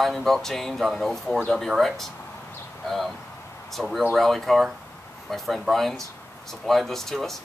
timing belt change on an 04 WRX. Um, it's a real rally car. My friend Brian's supplied this to us.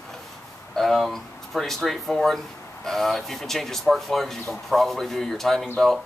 Um, it's pretty straightforward. Uh, if you can change your spark plugs, you can probably do your timing belt.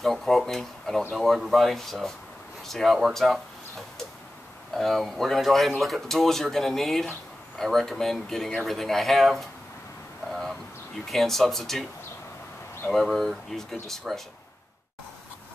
Don't quote me. I don't know everybody, so see how it works out. Um, we're going to go ahead and look at the tools you're going to need. I recommend getting everything I have. Um, you can substitute. However, use good discretion.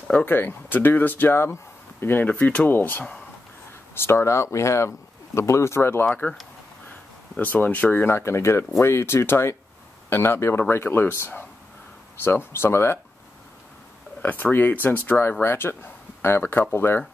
Okay, to do this job, you're going to need a few tools. Start out, we have the blue thread locker. This will ensure you're not going to get it way too tight and not be able to break it loose. So, some of that. A 3 8 inch drive ratchet. I have a couple there.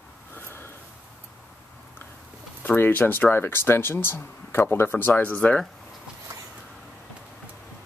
3 8 inch drive extensions. A couple different sizes there.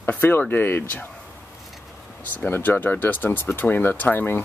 A feeler gauge. It's going to judge our distance between the timing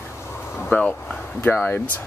belt guides.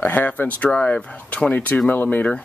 A half inch drive 22 millimeter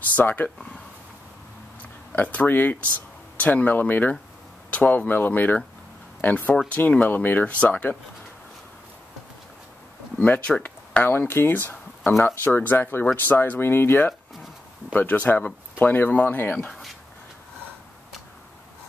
socket. A 3 8 10 millimeter, 12 millimeter, and 14 millimeter socket. Metric Allen keys. I'm not sure exactly which size we need yet, but just have a, plenty of them on hand.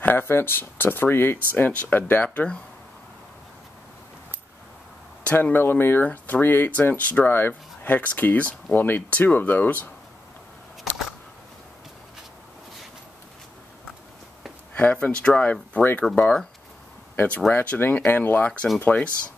Half inch to 3 8 inch adapter. 10 millimeter 3 8 inch drive hex keys. We'll need two of those. Half inch drive breaker bar. It's ratcheting and locks in place.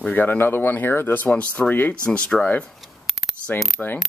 We've got another one here. This one's 3 8 inch drive. Same thing.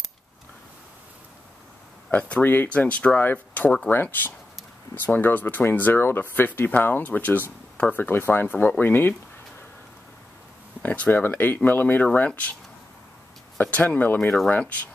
A 3 8 inch drive torque wrench. This one goes between 0 to 50 pounds, which is perfectly fine for what we need. Next we have an 8 millimeter wrench, a 10 millimeter wrench,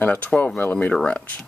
and a 12 millimeter wrench.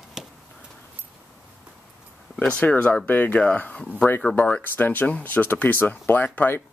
This here is our big uh, breaker bar extension. It's just a piece of black pipe,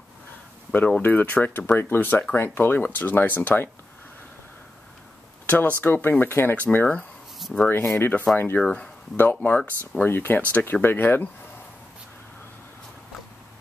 but it will do the trick to break loose that crank pulley, which is nice and tight. Telescoping mechanics mirror. Very handy to find your belt marks where you can't stick your big head.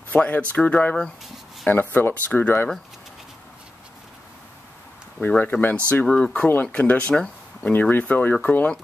Flathead screwdriver and a Phillips screwdriver. We recommend Subaru coolant conditioner when you refill your coolant.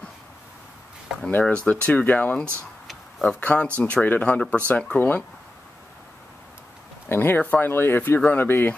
And there is the two gallons of concentrated 100% coolant. And here, finally, if you're going to be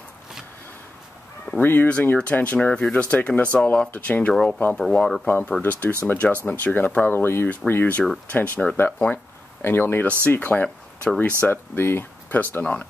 reusing your tensioner, if you're just taking this all off to change your oil pump or water pump or just do some adjustments, you're going to probably use, reuse your tensioner at that point. And you'll need a C-clamp to reset the piston on it.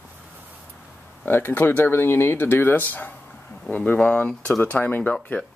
That concludes everything you need to do this. We'll move on to the timing belt kit.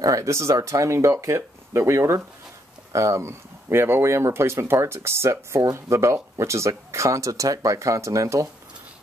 Alright, this is our timing belt kit that we ordered. Um, we have OEM replacement parts except for the belt, which is a ContiTech by Continental.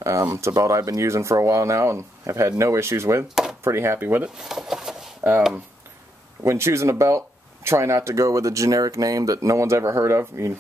Um, it's a belt I've been using for a while now and have had no issues with. Pretty happy with it. Um, when choosing a belt, try not to go with a generic name that no one's ever heard of. You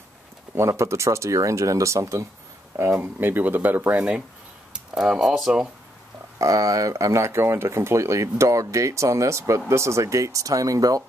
want to put the trust of your engine into something, um, maybe with a better brand name. Um, also, I'm not going to completely dog Gates on this, but this is a Gates timing belt.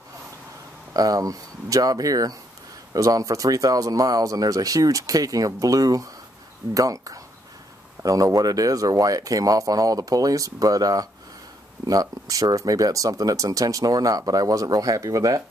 Um, job here it was on for 3,000 miles and there's a huge caking of blue gunk. I don't know what it is or why it came off on all the pulleys, but uh, not sure if maybe that's something that's intentional or not, but I wasn't real happy with that.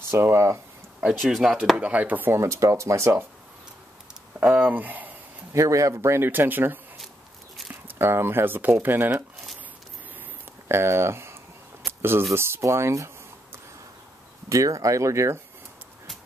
So uh, I choose not to do the high performance belts myself. Um, here we have a brand new tensioner. Um, has the pull pin in it. Uh, this is the splined gear, idler gear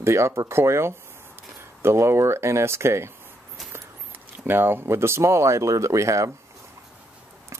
the upper Koyo, the lower NSK. Now, with the small idler that we have,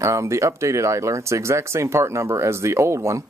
um, the updated idler, it's the exact same part number as the old one.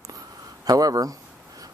However,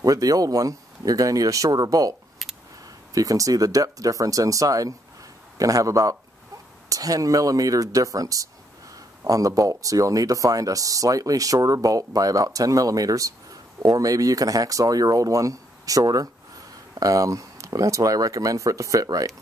with the old one, you're going to need a shorter bolt. If you can see the depth difference inside, going to have about 10 millimeter difference on the bolt. So you'll need to find a slightly shorter bolt by about 10 millimeters, or maybe you can hacksaw your old one shorter um, that's what I recommend for it to fit right.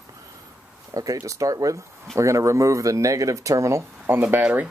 Okay, to start with, we're going to remove the negative terminal on the battery.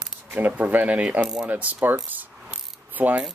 It's going to prevent any unwanted sparks flying.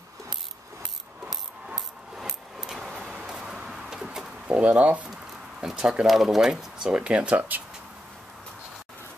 Pull that off and tuck it out of the way so it can't touch.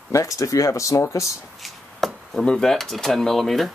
Next, if you have a Snorkus, remove that to 10 millimeter.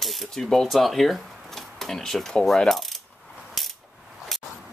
Take the two bolts out here, and it should pull right out.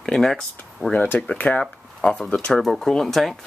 Okay, next we're going to take the cap off of the turbo coolant tank.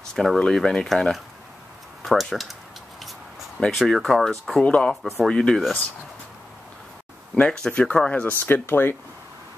It's going to relieve any kind of pressure. Make sure your car is cooled off before you do this. Next, if your car has a skid plate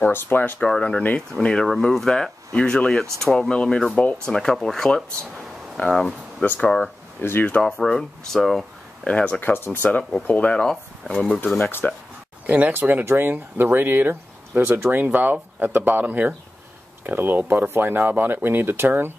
or a splash guard underneath, we need to remove that. Usually it's 12 millimeter bolts and a couple of clips. Um, this car is used off-road, so it has a custom setup. We'll pull that off and we'll move to the next step. Okay, next we're going to drain the radiator. There's a drain valve at the bottom here. Got a little butterfly knob on it we need to turn.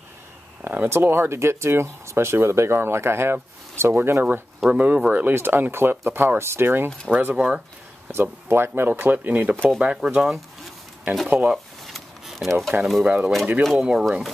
Um, it's a little hard to get to, especially with a big arm like I have. So we're going to re remove or at least unclip the power steering reservoir. There's a black metal clip you need to pull backwards on and pull up and it'll kind of move out of the way and give you a little more room.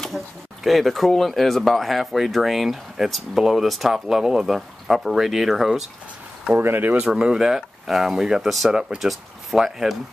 Okay, the coolant is about halfway drained. It's below this top level of the upper radiator hose. What we're going to do is remove that. Um, we've got this set up with just flathead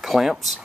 clamps.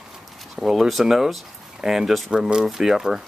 So we'll loosen those and just remove the upper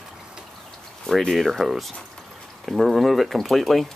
radiator hose. You can remove it completely.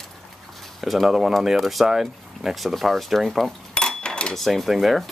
There's another one on the other side next to the power steering pump. Do the same thing there.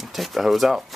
And take the hose out.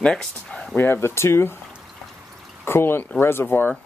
Next, we have the two coolant reservoir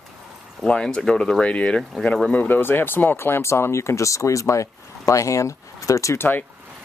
lines that go to the radiator. We're going to remove those. They have small clamps on them. You can just squeeze by, by hand. If they're too tight,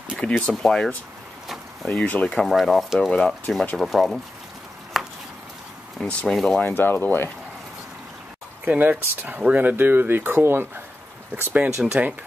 you could use some pliers. They usually come right off though without too much of a problem. And swing the lines out of the way. Okay, next we're going to do the coolant expansion tank.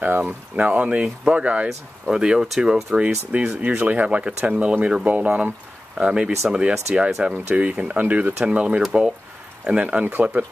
Um, now on the bug eyes, or the 02, 03s, these usually have like a 10 millimeter bolt on them. Uh, maybe some of the STIs have them too. You can undo the 10 millimeter bolt and then unclip it.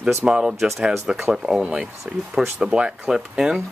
This model just has the clip only. So you push the black clip in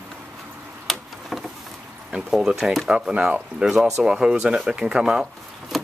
and pull the tank up and out. There's also a hose in it that can come out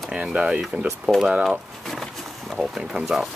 and uh, you can just pull that out the whole thing comes out.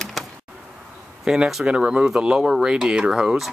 Okay, next we're going to remove the lower radiator hose.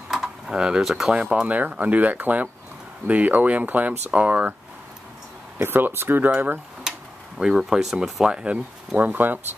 Uh, there's a clamp on there. Undo that clamp. The OEM clamps are a Phillips screwdriver. We replace them with flathead worm clamps.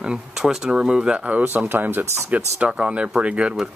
And twist and remove that hose. Sometimes it gets stuck on there pretty good with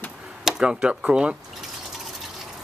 gunked up coolant.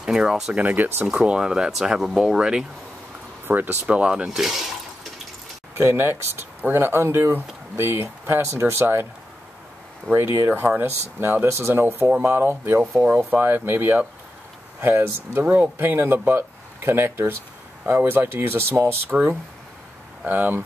And you're also going to get some coolant out of that. So have a bowl ready for it to spill out into. Okay, next we're going to undo the passenger side radiator harness. Now this is an 04 model, the 04, 05, maybe up, has the real pain in the butt connectors. I always like to use a small screw, um,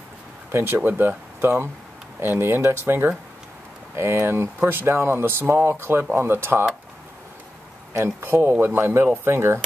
pinch it with the thumb and the index finger, and push down on the small clip on the top and pull with my middle finger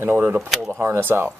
in order to pull the harness out.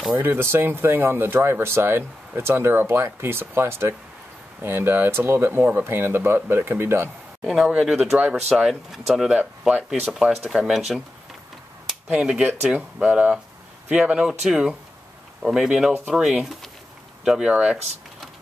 we're going to do the same thing on the driver's side. It's under a black piece of plastic and uh, it's a little bit more of a pain in the butt, but it can be done. Okay, now we're going to do the driver's side. It's under that black piece of plastic I mentioned. Pain to get to, but uh, if you have an 02 or maybe an 03 WRX,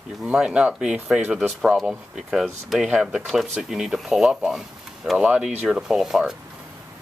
you might not be faced with this problem because they have the clips that you need to pull up on. They're a lot easier to pull apart.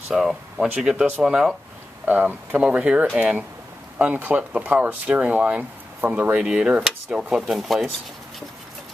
So once you get this one out, um, come over here and unclip the power steering line from the radiator if it's still clipped in place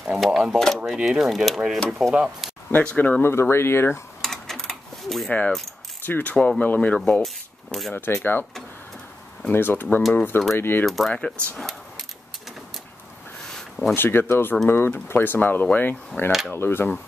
and we'll unbolt the radiator and get it ready to be pulled out. Next we're going to remove the radiator. We have two 12 millimeter bolts we're going to take out and these will remove the radiator brackets. Once you get those removed, place them out of the way or you're not going to lose them.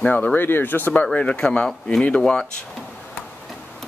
Now the radiator is just about ready to come out. You need to watch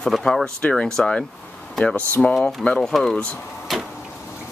for the power steering side, you have a small metal hose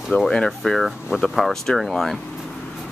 that will interfere with the power steering line.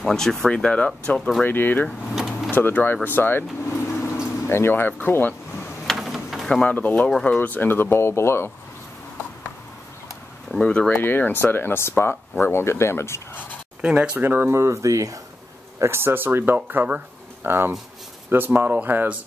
Once you've freed that up, tilt the radiator to the driver's side and you'll have coolant come out of the lower hose into the bowl below. Remove the radiator and set it in a spot where it won't get damaged. Okay, next we're going to remove the accessory belt cover. Um, this model has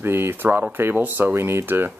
the throttle cables, so we need to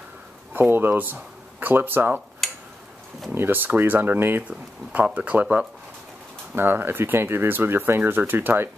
pull those clips out. You need to squeeze underneath, pop the clip up. Now, if you can't get these with your fingers are too tight,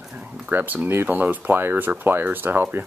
grab some needle nose pliers or pliers to help you.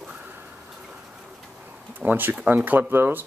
Once you unclip those,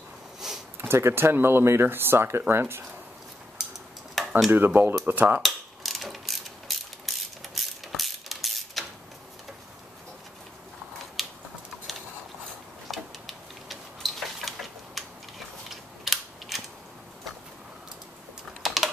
take a 10 millimeter socket wrench, undo the bolt at the top.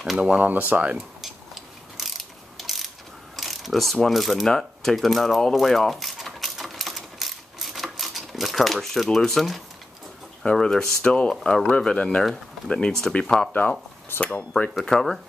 and the one on the side. This one is a nut. Take the nut all the way off. The cover should loosen. However, there's still a rivet in there that needs to be popped out, so don't break the cover.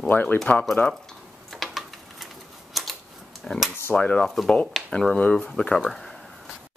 Lightly pop it up, and then slide it off the bolt and remove the cover.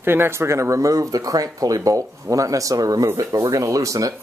Okay, next we're going to remove the crank pulley bolt. Well, not necessarily remove it, but we're going to loosen it.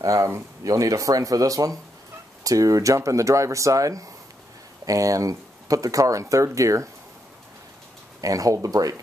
Um, you'll need a friend for this one to jump in the driver's side and put the car in third gear and hold the brake.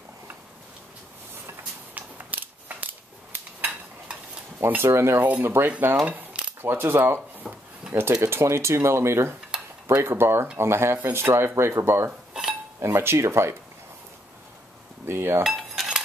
Once they're in there holding the brake down, clutch is out. You're going to take a 22 millimeter breaker bar on the half inch drive breaker bar and my cheater pipe. The uh,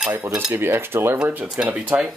pipe will just give you extra leverage. It's going to be tight.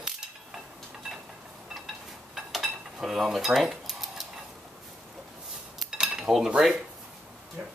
Put it on the crank. Holding the brake. Yep.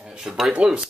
And it should break loose.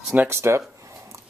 This next step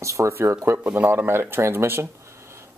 is for if you're equipped with an automatic transmission.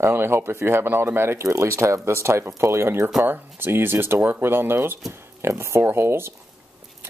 I only hope if you have an automatic you at least have this type of pulley on your car. It's the easiest to work with on those. You have the four holes.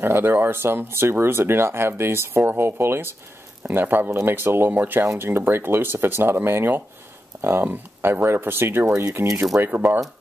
Uh, there are some Subarus that do not have these four hole pulleys and that probably makes it a little more challenging to break loose if it's not a manual. Um, I've read a procedure where you can use your breaker bar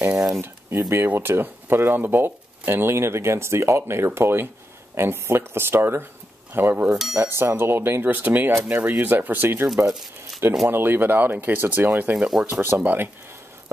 and you'd be able to put it on the bolt and lean it against the alternator pulley and flick the starter. However, that sounds a little dangerous to me. I've never used that procedure, but didn't want to leave it out in case it's the only thing that works for somebody.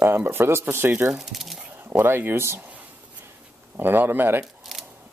Um, but for this procedure, what I use on an automatic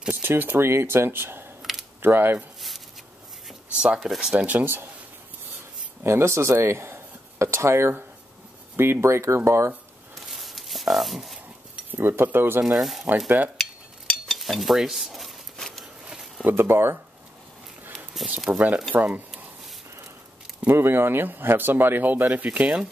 is two 3 8 inch drive socket extensions. And this is a a tire bead breaker bar. Um, you would put those in there like that and brace with the bar. This will prevent it from moving on you. Have somebody hold that if you can.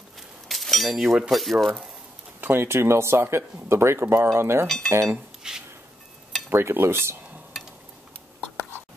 And then you would put your 22 mil socket, the breaker bar on there, and break it loose.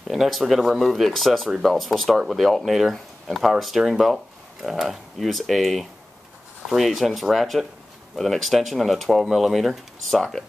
Okay, next we're going to remove the accessory belts. We'll start with the alternator and power steering belt. Uh, use a 3 8 inch ratchet with an extension and a 12 millimeter socket.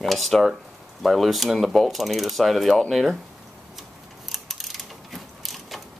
I'm going to start by loosening the bolts on either side of the alternator.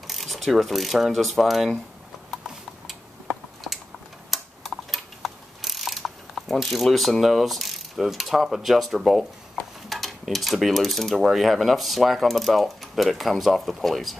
Just two or three turns is fine. Once you've loosened those, the top adjuster bolt needs to be loosened to where you have enough slack on the belt that it comes off the pulleys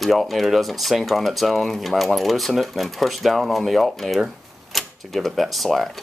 the alternator doesn't sink on its own, you might want to loosen it and then push down on the alternator to give it that slack.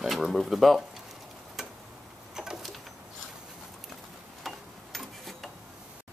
Then remove the belt.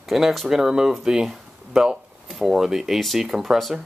Okay, next we're going to remove the belt for the AC compressor.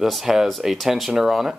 This has a tensioner on it.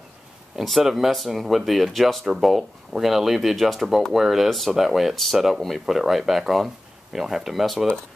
Instead of messing with the adjuster bolt, we're going to leave the adjuster bolt where it is so that way it's set up when we put it right back on. We don't have to mess with it.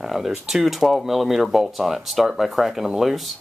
Uh, there's two 12 millimeter bolts on it. Start by cracking them loose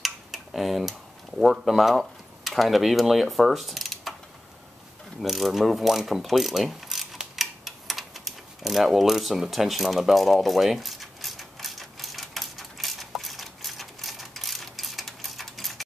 and work them out kind of evenly at first. And then remove one completely. And that will loosen the tension on the belt all the way